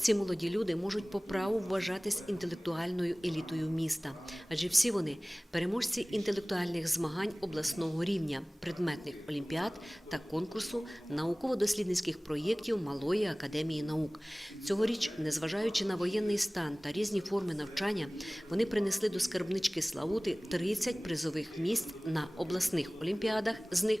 Ці молоді люди можуть по праву вважатись інтелектуальною елітою міста, адже всі вони переможці інтелектуальних змагань обласного рівня, предметних олімпіад та конкурсу науково-дослідницьких проєктів Малої академії наук. Цьогоріч, незважаючи на воєнний стан та різні форми навчання, вони принесли до скарбнички Славути 30 призових місць на обласних олімпіадах, з них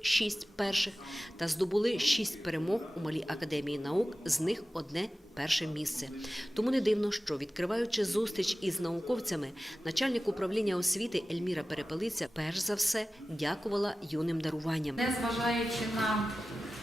6 перших, та здобули 6 перемог у Малій академії наук, з них одне перше місце. Тому не дивно, що відкриваючи зустріч із науковцями, начальник управління освіти Ельміра Перепелиця перш за все дякувала юним даруванням. Незважаючи на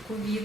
ковід,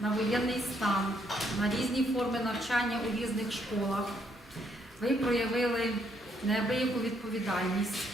на воєнний стан, на різні форми навчання у різних школах, ви проявили неабияку відповідальність,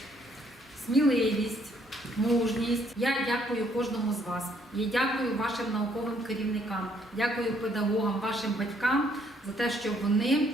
сміливість, мужність. Я дякую кожному з вас. Я дякую вашим науковим керівникам, дякую педагогам, вашим батькам за те, що вони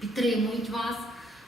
підтримують вас,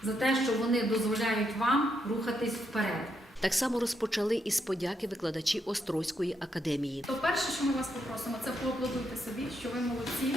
за те, що вони дозволяють вам рухатись вперед. Так само розпочали із подяки викладачі Острозької академії. То перше, що ми вас попросимо, це поаплодуйте собі, що ви молодці.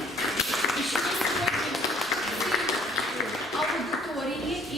І що ви сьогодні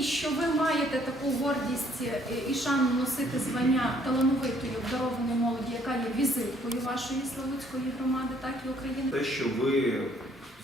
і що ви маєте таку гордість е, і шану носити звання талановитої обдарованої молоді, яка є візиткою вашої Славутської громади, так і України. Те, що ви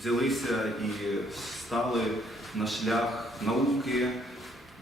взялися і стали на шлях науки,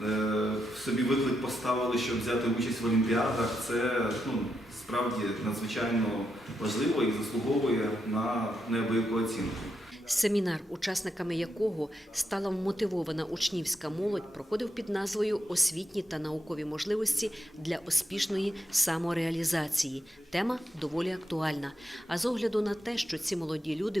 е, собі виклик поставили, щоб взяти участь в олімпіадах, це ну, справді надзвичайно важливо і заслуговує на неабияку оцінку. Семінар, учасниками якого стала вмотивована учнівська молодь, проходив під назвою Освітні та наукові можливості для успішної самореалізації. Тема доволі актуальна. А з огляду на те, що ці молоді люди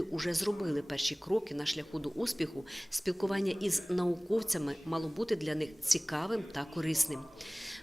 уже зробили перші кроки на шляху до успіху, спілкування із науковцями мало бути для них цікавим та корисним.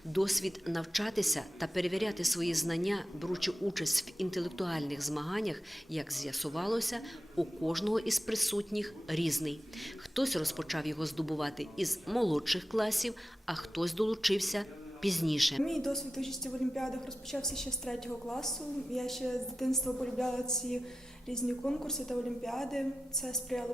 Досвід навчатися та перевіряти свої знання, беручи участь в інтелектуальних змаганнях, як з'ясувалося, у кожного із присутніх різний. Хтось розпочав його здобувати із молодших класів, а хтось долучився пізніше. Мій досвід участі в олімпіадах розпочався ще з третього класу. Я ще з дитинства полюбляла ці різні конкурси та олімпіади. Це сприяло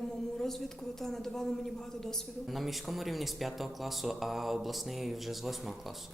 моєму розвитку та надавало мені багато досвіду. На міському рівні з 5 класу, а обласний вже з 8 класу.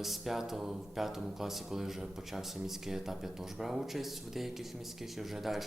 Е, З п'ятого в п'ятому класі, коли вже почався міський етап, я теж брав участь в деяких міських і вже далі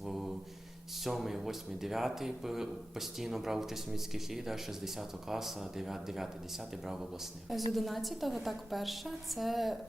в сьомий, восьмий, дев'ятий по- постійно брав участь в міських і далі з 10 класу, 9, 9, 10 брав в обласних. З 11-го, так перша, це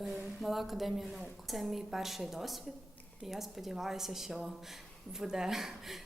е, Мала академія наук. Це мій перший досвід. Я сподіваюся, що буде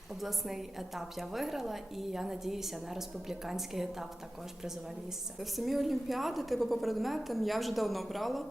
обласний етап. Я виграла, і я надіюся на республіканський етап також призове місце. Самі олімпіади, типу по предметам, я вже давно брала.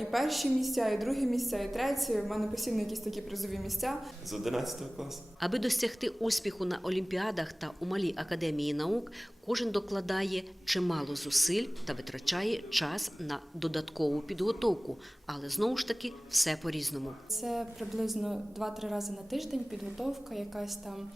І перші місця, і другі місця, і треті. У мене постійно якісь такі призові місця. З 11 класу. Аби досягти успіху на олімпіадах та у малій академії наук, кожен докладає чимало зусиль та витрачає час на додаткову підготовку, але знову ж таки все по-різному. Це приблизно 2-3 рази на тиждень підготовка, якась там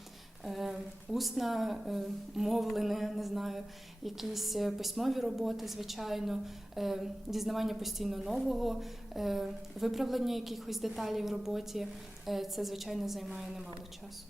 усна, е, мовлене, не знаю, якісь е, письмові роботи, звичайно, е, дізнавання постійно нового, е, виправлення якихось деталей в роботі. Е, це, звичайно, займає немало часу.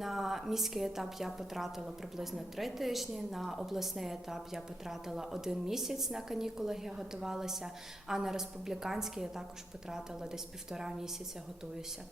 На міський етап я потратила приблизно три тижні. На обласний етап я потратила один місяць на канікулах. Я готувалася. А на республіканський я також потратила десь півтора місяця. Готуюся.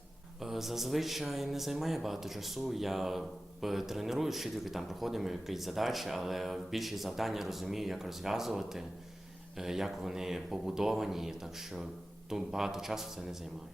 Е, Зазвичай не займає багато часу. Я е, треную вчительки, там проходимо якісь задачі, але в більшість завдання розумію, як розв'язувати, е, як вони побудовані, так що тут багато часу це не займає.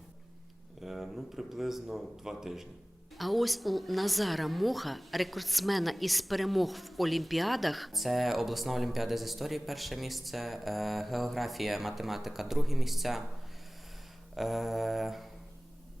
Ну, приблизно два тижні. А ось у Назара Моха, рекордсмена із перемог в олімпіадах, Це обласна олімпіада з історії перше місце, географія, математика друге місця,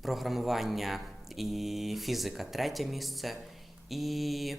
програмування і фізика третє місце. І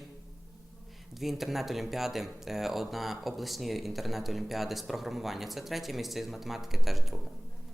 дві інтернет-олімпіади, е, одна обласні інтернет-олімпіади з програмування це третє місце, і з математики теж друге.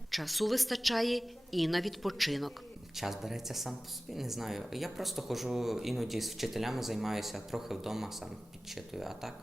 часу вистачає і на відпочинок. Час береться сам по собі, не знаю. Я просто ходжу іноді з вчителями займаюся, трохи вдома сам підчитую, а так.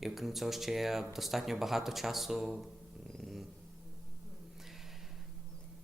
І окрім цього, ще є достатньо багато часу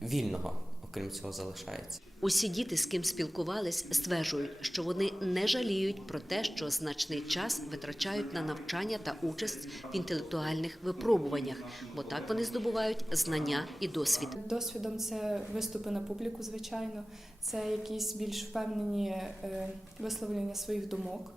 вільного, крім цього, залишається. Усі діти, з ким спілкувались, стверджують, що вони не жаліють про те, що значний час витрачають на навчання та участь в інтелектуальних випробуваннях, бо так вони здобувають знання і досвід. Досвідом це виступи на публіку, звичайно, це якісь більш впевнені е, висловлення своїх думок.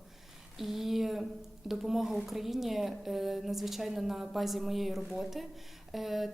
І допомога Україні е, надзвичайно на базі моєї роботи,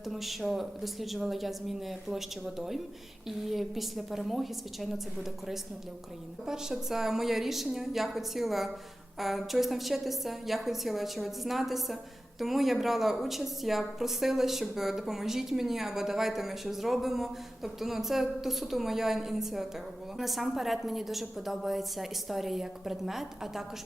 тому що досліджувала я зміни площі водойм, і після перемоги, звичайно, це буде корисно для України. Перше, це моє рішення. Я хотіла е, чогось навчитися, я хотіла чогось дізнатися. Тому я брала участь, я просила, щоб допоможіть мені або давайте ми щось зробимо. Тобто, ну це то суто моя ініціатива була. Насамперед мені дуже подобається історія як предмет, а також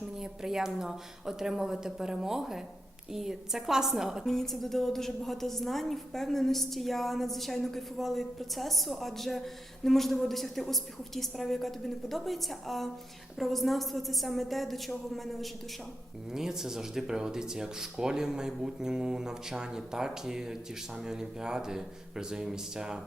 мені приємно отримувати перемоги. І це класно. Мені це додало дуже багато знань, впевненості. Я надзвичайно кайфувала від процесу, адже неможливо досягти успіху в тій справі, яка тобі не подобається. А правознавство це саме те, до чого в мене лежить душа. Мені це завжди пригодиться як в школі в майбутньому навчанні, так і ті ж самі олімпіади, призові місця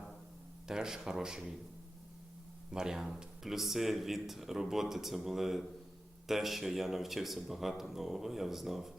теж хороший варіант. Плюси від роботи це були те, що я навчився багато нового, я знав.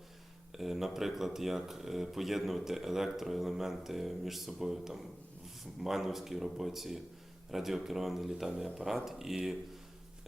Е, Наприклад, як е, поєднувати електроелементи між собою там в мановській роботі радіокерований літальний апарат і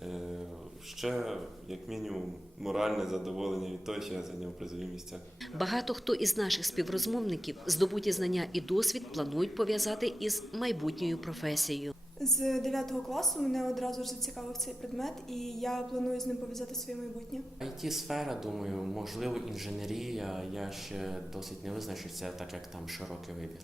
е, ще, як мінімум, моральне задоволення від того, що я зайняв призові місця. Багато хто із наших співрозмовників здобуті знання і досвід планують пов'язати із майбутньою професією. З 9 класу мене одразу ж зацікавив цей предмет, і я планую з ним пов'язати своє майбутнє. it сфера, думаю, можливо, інженерія. Я ще досить не визначився, так як там широкий вибір.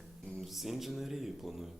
З інженерією планую.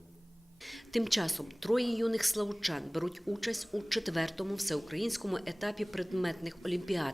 Тим часом троє юних славучан беруть участь у четвертому всеукраїнському етапі предметних олімпіад.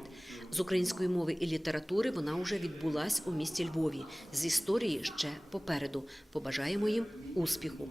З української мови і літератури вона вже відбулась у місті Львові. З історії ще попереду. Побажаємо їм успіху.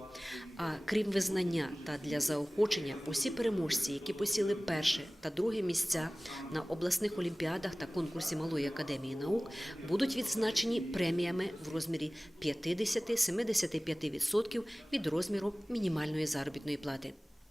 А крім визнання та для заохочення, усі переможці, які посіли перше та друге місця на обласних олімпіадах та конкурсі Малої академії наук, будуть відзначені преміями в розмірі 50-75% від розміру мінімальної заробітної плати.